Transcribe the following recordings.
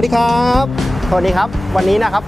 วัสดีครับ สวัสดีครับ วันนี้นะครับ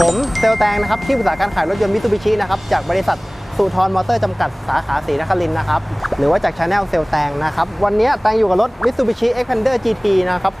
ผมเซลแตงนะครับ ที่ปรึกษาการขายรถยนต์มิตซูบิชินะครับ จากบริษัทสูทรมอเตอร์จำกัดสาขาศรีนครินทร์นะครับ หรือว่าจากชาแนลเซลแตงนะครับ วันนี้แตงอยู่กับรถ Mitsubishi Xpander GT นะครับ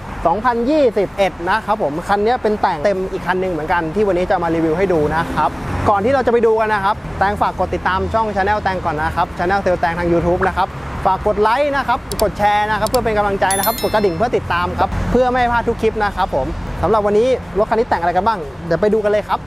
2021 นะครับผม คันนี้เป็นแต่งเต็มอีกคันหนึ่งเหมือนกันที่วันนี้จะมารีวิวให้ดูนะครับ ก่อนที่เราจะไปดูกันนะครับ แตงฝากกดติดตามช่องชาแนลแตงก่อนนะครับชาแนลเซลแตงทาง YouTube นะครับ ฝากกดไลค์นะครับ กดแชร์นะครับ เพื่อเป็นกำลังใจนะครับ กดกระดิ่งเพื่อติดตามครับ เพื่อไม่ให้พลาดทุกคลิปนะครับผมสำหรับวันนี้รถคันนี้แต่งอะไรกันบ้าง เดี๋ยวไปดูกันเลยครับ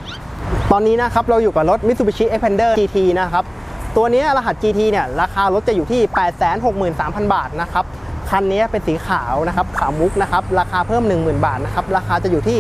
ตอนนี้นะครับเราอยู่กับรถ Mitsubishi Xpander GT นะครับ ตัวนี้รหัส GT เนี่ยราคารถจะอยู่ที่ 863,000 บาทนะครับ คันนี้เป็นสีขาวนะครับขาวมุกนะครับ ราคาเพิ่ม 10,000 บาทนะครับ ราคาจะอยู่ที่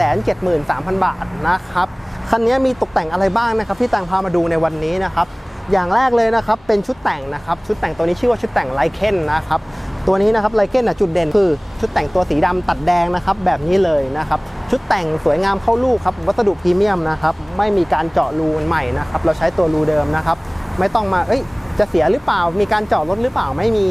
873,000 บาทนะครับ คันนี้มีตกแต่งอะไรบ้างนะครับ ที่แต่งพามาดูในวันนี้นะครับ อย่างแรกเลยนะครับเป็นชุดแต่งนะครับชุดแต่งตัวนี้ชื่อว่าชุดแต่งไลเคนนะครับตัวนี้นะครับไลเคนจุดเด่นคือชุดแต่งตัวสีดำตัดแดงนะครับแบบนี้เลยนะครับชุดแต่งสวยงามเข้าลูกครับวัสดุพรีเมียมนะครับไม่มีการเจาะรูใหม่นะครับเราใช้ตัวรูเดิมนะครับไม่ต้องมาเอ้ยจะเสียหรือเปล่ามีการเจาะรถหรือเปล่าไม่มี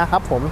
นะครับผม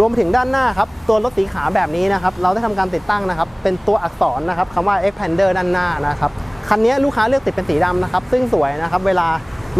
รวมถึงด้านหน้าครับตัวรถสีขาวแบบนี้นะครับเราได้ทำการติดตั้งนะครับเป็นตัวอักษรนะครับคำว่า Xpander ด้านหน้านะครับคันนี้ลูกค้าเลือกติดเป็นสีดำนะครับซึ่งสวยนะครับเวลา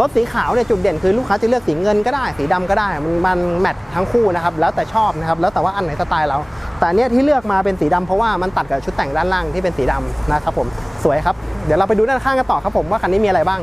รถสีขาวเนี่ยจุดเด่นคือลูกค้าจะเลือกสีเงินก็ได้ สีดำก็ได้ มันมันแมททั้งคู่นะครับแล้วแต่ชอบนะครับแล้วแต่ว่าอันไหนสไตล์เรา แต่เนี้ยที่เลือกมาเป็นสีดำเพราะว่ามันตัดกับชุดแต่งด้านล่างที่เป็นสีดำนะครับผมสวยครับเดี๋ยวเราไปดูด้านข้างกันต่อครับผมว่าคันนี้มีอะไรบ้าง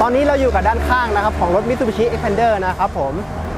ตอนนี้เราอยู่กับด้านข้างนะครับของรถ Mitsubishi Xpander นะครับผม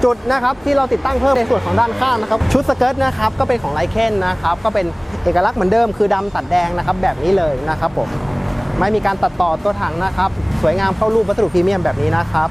จุดนะครับที่เราติดตั้งเพิ่มในส่วนของด้านข้างนะครับชุดสเกิร์ตนะครับก็เป็นของไลเคนนะครับก็เป็นเอกลักษณ์เหมือนเดิมคือดำตัดแดงนะครับแบบนี้เลยนะครับผม ไม่มีการตัดต่อตัวถังนะครับ สวยงามเข้ารูปวัสดุพรีเมียมแบบนี้นะครับ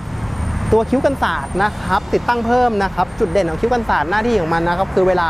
ตัวคิ้วกันศาสตร์นะครับ ติดตั้งเพิ่มนะครับ จุดเด่นของคิ้วกันศาสตร์หน้าที่ของมันนะครับ คือเวลา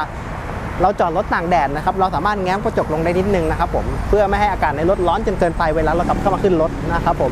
เราจอดรถต่างแดดนะครับ เราสามารถแง้มกระจกลงได้นิดนึงนะครับ ผมเพื่อไม่ให้อากาศในรถร้อนจนเกินไปเวลาเรากลับเข้ามาขึ้นรถนะครับ ผม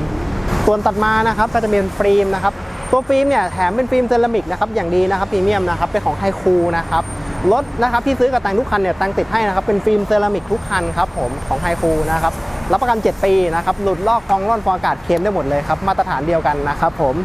ส่วนตัดมานะครับก็จะเป็นฟิล์มนะครับตัวฟิล์มเนี่ยแถมเป็นฟิล์มเซรามิกนะครับอย่างดีนะครับพรีเมียมนะครับเป็นของไฮคูนะครับรถนะครับที่ซื้อกับแต่งทุกคันเนี่ยแต่งติดให้นะครับเป็นฟิล์มเซรามิกทุกคันครับผมของไฮคูนะครับ รับประกัน 7 ปีนะครับหลุดลอกคลองร่อนฟองอากาศเคลมได้หมดเลยครับมาตรฐานเดียวกันนะครับผม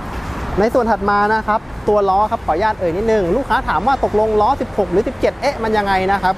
ในส่วนถัดมานะครับตัวล้อครับขออนุญาตเอ่ยนิดนึงลูกค้าถามว่าตกลงล้อ 16 หรือ 17 เอ๊ะมันยังไงนะครับ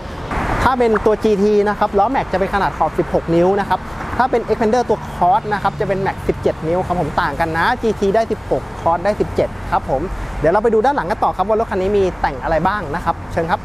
ถ้าเป็นตัว GT นะครับล้อแม็กจะเป็นขนาดขอบ 16 นิ้วนะครับถ้าเป็น Expander ตัวคอร์สนะครับจะเป็นแม็ก17 นิ้วครับผมต่างกันนะ GT ได้ 16คอร์สได้ 17 ครับผมเดี๋ยวเราไปดูด้านหลังกันต่อครับว่ารถคันนี้มีแต่งอะไรบ้างนะครับ เชิญครับ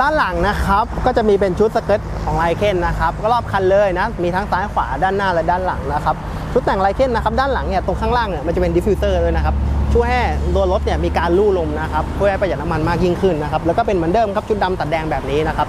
ด้านหลังนะครับก็จะมีเป็นชุดสเกิร์ตของไลเคนนะครับก็รอบคันเลยนะมีทั้งซ้ายขวาด้านหน้าและด้านหลังนะครับชุดแต่งไลเคนนะครับด้านหลังเนี่ยตรงข้างล่างเนี่ยมันจะเป็นดิฟฟิวเซอร์ด้วยนะครับช่วยให้ตัวรถเนี่ยมีการลู่ลมนะครับเพื่อให้ประหยัดน้ำมันมากยิ่งขึ้นนะครับแล้วก็เป็นเหมือนเดิมครับชุดดำตัดแดงแบบนี้นะครับ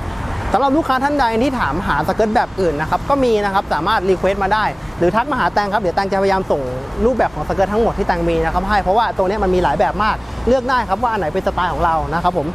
สำหรับลูกค้าท่านใดที่ถามหาสเกิร์ตแบบอื่นนะครับก็มีนะครับสามารถรีเควสต์มาได้ หรือทักมาหาแตงครับเดี๋ยวแตงจะพยายามส่งรูปแบบของสเกิร์ตทั้งหมดที่แตงมีนะครับให้เพราะว่าตัวนี้มันมีหลายแบบมากเลือกได้ครับว่าอันไหนเป็นสไตล์ของเรานะครับผม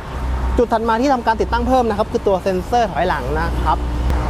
จุดถัดมาที่ทำการติดตั้งเพิ่มนะครับคือตัวเซ็นเซอร์ถอยหลังนะครับ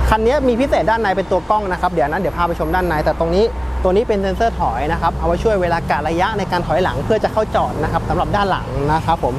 คันนี้มีพิเศษด้านในเป็นตัวกล้องนะครับเดี๋ยวนั้นเดี๋ยวพาไปชมด้านในแต่ตรงนี้ตัวนี้เป็นเซ็นเซอร์ถอยนะครับเอาไว้ช่วยเวลากะระยะในการถอยหลังเพื่อจะเข้าจอดนะครับสำหรับด้านหลังนะครับผม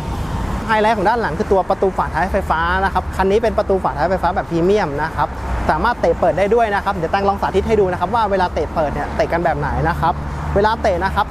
ไฮไลท์ของด้านหลังคือตัวประตูฝาท้ายไฟฟ้านะครับคันนี้เป็นประตูฝาท้ายไฟฟ้าแบบพรีเมียมนะครับสามารถเตะเปิดได้ด้วยนะครับเดี๋ยวตั้งลองสาธิตให้ดูนะครับว่าเวลาเตะเปิดเนี่ยเตะกันแบบไหนนะครับเวลาเตะนะครับ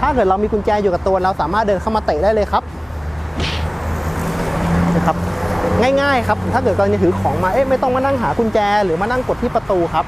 ถ้าเกิดเรามีกุญแจอยู่กับตัวเราสามารถเดินเข้ามาเตะได้เลยครับ ง่ายๆครับถ้าเกิดกรณีถือของมาเอ๊ะไม่ต้องมานั่งหากุญแจ หรือมานั่งกดที่ประตูครับ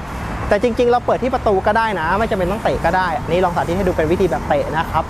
แต่จริง ๆ เราเปิดที่ประตูก็ได้นะ ไม่จำเป็นต้องเตะก็ได้นนี้ลองสาธิตให้ดูเป็นวิธีแบบเตะนะครับ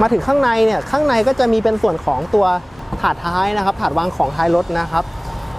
มาถึงข้างในเนี่ยข้างในก็จะมีเป็นส่วนของตัวถาดท้ายนะครับถาดวางของท้ายรถนะครับ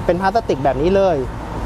เป็นพลาสติกแบบนี้เลย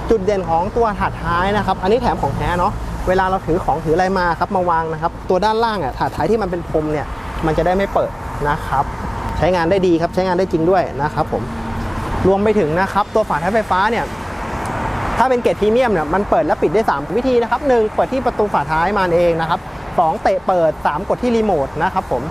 จุดเด่นของตัวถาดท้ายนะครับ อันนี้แถมของแท้เนาะเวลาเราถือของถืออะไรมาครับมาวางนะครับ ตัวด้านล่างอะถาดท้ายที่มันเป็นพรมเนี่ยมันจะได้ไม่เปิดนะครับ ใช้งานได้ดีครับใช้งานได้จริงด้วยนะครับผม รวมไปถึงนะครับตัวฝาท้ายไฟฟ้าเนี่ยถ้าเป็นเกรดพรีเมียมเนี่ยมันเปิดและปิดได้ 3 วิธีนะครับหนึ่งเปิดที่ประตูฝาท้ายมันเองนะครับสองเตะเปิด 3 กดที่รีโมทนะครับผม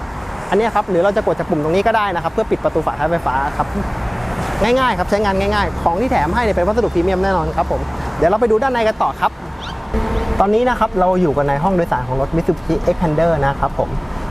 อันนี้ครับหรือเราจะกดจากปุ่มตรงนี้ก็ได้นะครับเพื่อปิดประตูฝาท้ายไฟฟ้าครับง่ายๆครับใช้งานง่ายๆ ของที่แถมให้เนี่ยเป็นวัสดุพรีเมียมแน่นอนครับผมเดี๋ยวเราไปดูด้านในกันต่อครับ ตอนนี้นะครับเราอยู่กันในห้องโดยสารของรถ Mitsubishi Xpander นะครับผม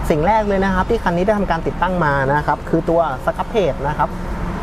สิ่งแรกเลยนะครับที่คันนี้ได้ทำการติดตั้งมานะครับคือตัวสครับเพจนะครับ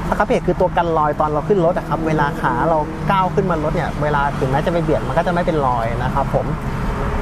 สครับเพจคือตัวกันรอยตอนเราขึ้นรถนะครับ เวลาขาเราก้าวขึ้นบนรถเนี่ย เวลาถึงแม้จะไปเบียดมันก็จะไม่เป็นรอยนะครับผม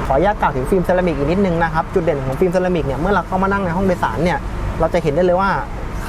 ขออนุญาตกล่าวถึงฟิล์มเซรามิกอีกนิดนึงนะครับ จุดเด่นของฟิล์มเซรามิกเนี่ย เมื่อเราเข้ามานั่งในห้องโดยสารเนี่ย เราจะเห็นได้เลยว่า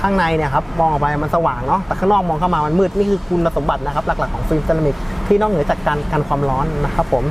ขข้างในเนี่ยครับ มองออกไปมันสว่างเนาะ แต่ข้างนอกมองเข้ามามันมืด นี่คือคุณสมบัตินะครับ หลักๆของฟิล์มเซรามิกที่นอกเหนือจากการกันความร้อนนะครับผม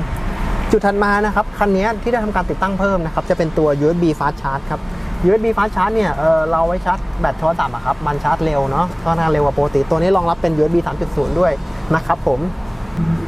จุดถัดมานะครับ คันนี้ที่ได้ทำการติดตั้งเพิ่มนะครับ จะเป็นตัว USB fast charge ครับ USB fast charge เนี่ยเออเราไว้ชาร์จแบตโทรศัพท์อะครับ มันชาร์จเร็วเนาะค่อนข้างเร็วกว่าปกติ ตัวนี้รองรับเป็น USB 3.0 ด้วยนะครับผม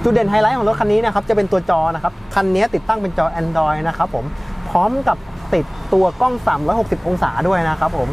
จุดเด่นไฮไลท์ของรถคันนี้นะครับจะเป็นตัวจอนะครับ คันนี้ติดตั้งเป็นจอ Android นะครับผมพร้อมกับติดตัวกล้อง 360 องศาด้วยนะครับผม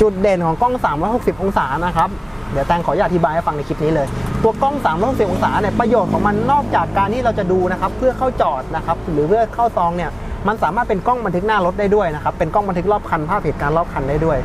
จุดเด่นของกล้อง 360 องศานะครับเดี๋ยวแตงขออธิบายให้ฟังในคลิปนี้เลย ตัวกล้อง360องศาเนี่ยประโยชน์ของมันนอกจากการที่เราจะดูนะครับ เพื่อเข้าจอดนะครับ หรือเพื่อเข้าซองเนี่ย มันสามารถเป็นกล้องบันทึกหน้ารถได้ด้วยนะครับ เป็นกล้องบันทึกรอบคันภาพเหตุการณ์รอบคันได้ด้วย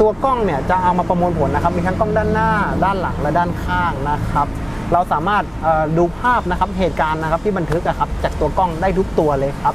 ตัวกล้องเนี่ยจะเอามาประมวลผลนะครับ มีทั้งกล้องด้านหน้า ด้านหลังและด้านข้างนะครับ เราสามารถดูภาพนะครับเหตุการณ์นะครับที่บันทึกอะครับจากตัวกล้องได้ทุกตัวเลยครับ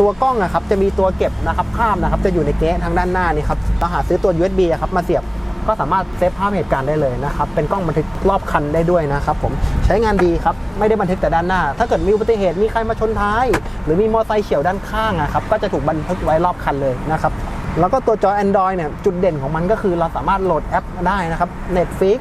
ตัวกล้องนะครับจะมีตัวเก็บนะครับภาพนะครับจะอยู่ในเก๊ะทางด้านหน้านี่ครับเราหาซื้อตัว USB ครับมาเสียบ ก็สามารถเซฟภาพเหตุการณ์ได้เลยนะครับเป็นกล้องบันทึกรอบคันได้ด้วยนะครับผมใช้งานดีครับไม่ได้บันทึกแต่ด้านหน้า ถ้าเกิดมีอุบัติเหตุมีใครมาชนท้าย หรือมีมอเตอร์ไซค์เฉียวด้านข้างอะครับก็จะถูกบันทึกไว้รอบคันเลยนะครับแล้วก็ตัวจอ Android เนี่ยจุดเด่นของมันก็คือเราสามารถโหลดแอปได้นะครับ Netflix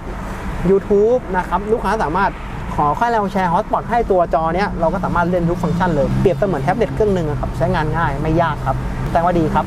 YouTube นะครับลูกค้าสามารถขอค่าแรงแชร์ฮอตสปอตให้ตัวจอเนี้ยเราก็สามารถเล่นทุกฟังก์ชันเลย เปรียบเสมือนแท็บเล็ตเครื่องหนึ่งอะครับ ใช้งานง่ายไม่ยากครับ แต่ว่าดีครับ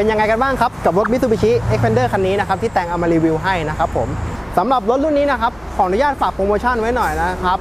เป็นยังไงกันบ้างครับกับรถ Mitsubishi Xpander คันนี้นะครับที่แต่งเอามารีวิวให้นะครับผมสำหรับรถรุ่นนี้นะครับขออนุญาตฝากโปรโมชั่นไว้หน่อยนะครับ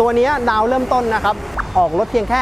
ตัวนี้ดาวเริ่มต้นนะครับออกรถเพียงแค่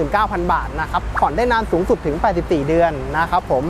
39,000 บาทนะครับผ่อนได้นานสูงสุดถึง 84 เดือนนะครับผม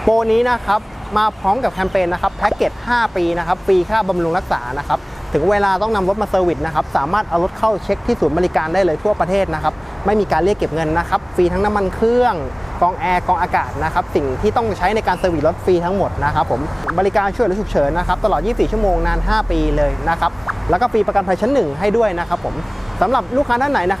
โปรนี้นะครับมาพร้อมกับแคมเปญนะครับแพ็กเกจ 5 ปีนะครับฟรีค่าบำรุงรักษานะครับถึงเวลาต้องนำรถมาเซอร์วิสนะครับสามารถเอารถเข้าเช็คที่ศูนย์บริการได้เลยทั่วประเทศนะครับไม่มีการเรียกเก็บเงินนะครับฟรีทั้งน้ำมันเครื่อง กองแอร์กองอากาศนะครับสิ่งที่ต้องใช้ในการเซอร์วิสรถฟรีทั้งหมดนะครับผมบริการช่วยเหลือฉุกเฉินนะครับตลอด 24 ชั่วโมงนาน 5 ปีเลยนะครับแล้วก็ฟรีประกันภัยชั้นหนึ่งให้ด้วยนะครับผมสำหรับลูกค้าท่านไหนนะค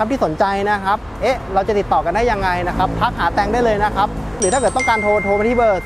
รับที่สนใจนะครับ เอ๊ะ เราจะติดต่อกันได้ยังไงนะครับทักหาแตงได้เลยนะครับ หรือถ้าเกิดต้องการโทร โทรมาที่เบอร์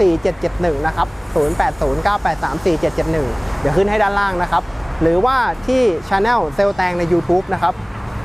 0809834771 นะครับ 0809834771 เดี๋ยวขึ้นให้ด้านล่างนะครับ หรือว่าที่ช anel เซลแตงใน YouTube นะครับ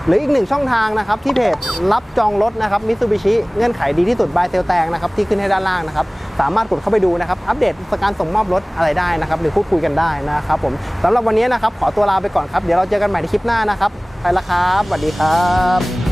หรืออีกหนึ่งช่องทางนะครับที่เพจรับจองรถนะครับมิตซูบิชิเงื่อนไขดีที่สุดบายเซลแตงนะครับที่ขึ้นให้ด้านล่างนะครับสามารถกดเข้าไปดูนะครับอัปเดตการส่งมอบรถอะไรได้นะครับหรือพูดคุยกันได้นะครับผมสำหรับวันนี้นะครับขอตัวลาไปก่อนครับเดี๋ยวเราเจอกันใหม่ในคลิปหน้านะครับไปละครับสวัสดีครับ